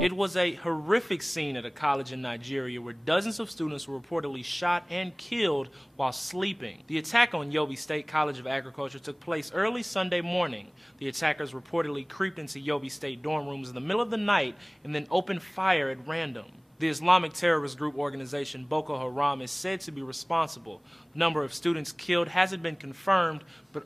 It was a horrific scene at a college in Nigeria where dozens of students were reportedly shot and killed while sleeping. The attack on Yobe State College of Agriculture took place early Sunday morning. The attackers reportedly creeped into Yobe State dorm rooms in the middle of the night and then opened fire at random. The Islamic terrorist group organization Boko Haram is said to be responsible. The number of students killed hasn't been confirmed, but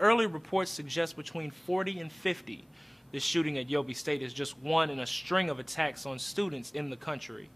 early reports suggest between 40 and 50. This shooting at Yobe State is just one in a string of attacks on students in the country.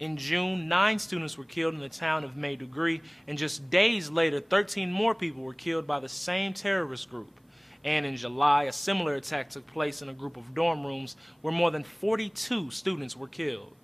In June, nine students were killed in the town of Maiduguri, and just days later, 13 more people were killed by the same terrorist group. And in July, a similar attack took place in a group of dorm rooms where more than 42 students were killed.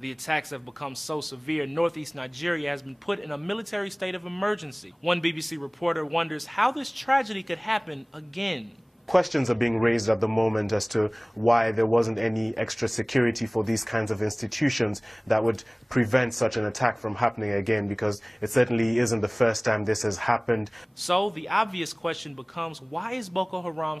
The attacks have become so severe, northeast Nigeria has been put in a military state of emergency. One BBC reporter wonders how this tragedy could happen again. Questions are being raised at the moment as to why there wasn't any extra security for these kinds of institutions that would prevent such an attack from happening again because it certainly isn't the first time this has happened. So the obvious question becomes why is Boko Haram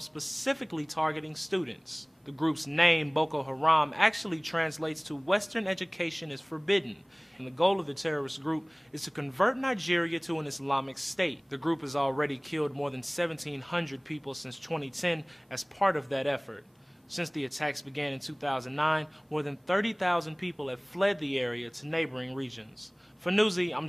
specifically targeting students? The group's name, Boko Haram, actually translates to Western education is forbidden. And the goal of the terrorist group is to convert Nigeria to an Islamic state. The group has already killed more than 1,700 people since 2010 as part of that effort. Since the attacks began in 2009, more than 30,000 people have fled the area to neighboring regions. For Newsy, I'm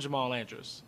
Jamal Andress.